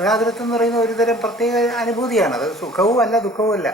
ഗൃഹാതുരത്വം എന്ന് പറയുന്ന ഒരുതരം പ്രത്യേക അനുഭൂതിയാണ്. അത് സുഖവും അല്ല ദുഃഖവും അല്ല.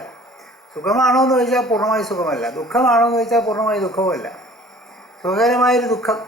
സുഖമാണോ എന്ന് ചോദിച്ചാൽ പൂർണമായി സുഖമല്ല. ദുഃഖമാണോ എന്ന് ചോദിച്ചാൽ പൂർണമായി ദുഃഖവുമല്ല സുഖകരമായൊരു ദുഃഖം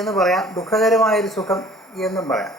എന്ന് പറയാം ദുഃഖകരമായൊരു സുഖം എന്നും പറയാം.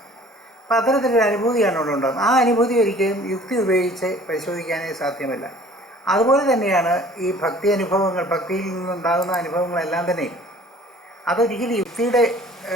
അപ്പം അത്തരത്തിലൊരു അനുഭൂതിയാണ് ഇവിടെ ഉണ്ടാകുന്നത്. ആ അനുഭൂതി ഒരിക്കലും യുക്തി ഉപയോഗിച്ച് പരിശോധിക്കാനേ സാധ്യമല്ല. അതുപോലെ തന്നെയാണ് ഈ ഭക്തി അനുഭവങ്ങൾ ഭക്തിയിൽ നിന്നുണ്ടാകുന്ന അനുഭവങ്ങളെല്ലാം തന്നെ അതൊരിക്കലും യുക്തിയുടെ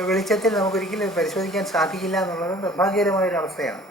വെളിച്ചത്തിൽ നമുക്കൊരിക്കലും പരിശോധിക്കാൻ സാധിക്കില്ല എന്നുള്ളത് നിർഭാഗ്യകരമായ ഒരു അവസ്ഥയാണ്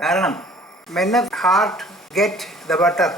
കാരണം men of heart get the butter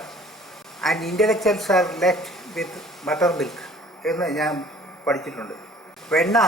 and intellectuals are left with buttermilk എന്ന് ഞാൻ പഠിച്ചിട്ടുണ്ട്. വെണ്ണ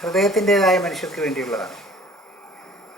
ഹൃദയത്തിന്റെതായ മനുഷ്യർക്ക് വേണ്ടിയുള്ളതാണ്.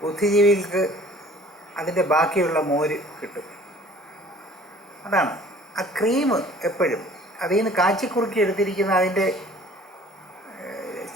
ബുദ്ധിജീവികൾക്ക് അതിന്റെ ബാക്കിയുള്ള മോര് കിട്ടും. അതാണ്. ആ ക്രീം എപ്പോഴും അതിൽ നിന്ന് കാച്ചിക്കുറുക്കി എടുത്തിരിക്കുന്ന അതിന്റെ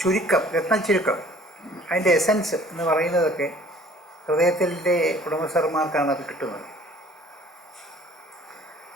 ചുരുക്കം രത്നച്ചുരുക്കം അതിന്റെ എസൻസ് എന്ന് പറയുന്നതൊക്കെ ഹൃദയത്തിന്റെ ഉടമസ്ഥർമാർക്കാണ് അത് കിട്ടുന്നത്.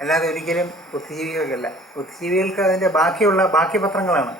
അല്ലാതെ ഒരിക്കലും ബുദ്ധിജീവികൾക്കല്ല. ബുദ്ധിജീവികൾക്ക് അതിന്റെ ബാക്കിയുള്ള ബാക്കി പത്രങ്ങളാണ്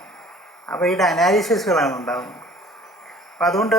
അവയുടെ അനാലിസിസുകളാണ് ഉണ്ടാകുന്നത്. അപ്പം അതുകൊണ്ട്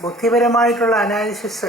ബുദ്ധിപരമായിട്ടുള്ള അനാലിസിസ്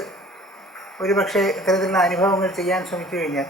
ഒരുപക്ഷെ ഇത്തരത്തിലുള്ള അനുഭവങ്ങൾ ചെയ്യാൻ ശ്രമിച്ചു കഴിഞ്ഞാൽ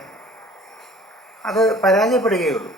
അത് പരാജയപ്പെടുകയുള്ളൂ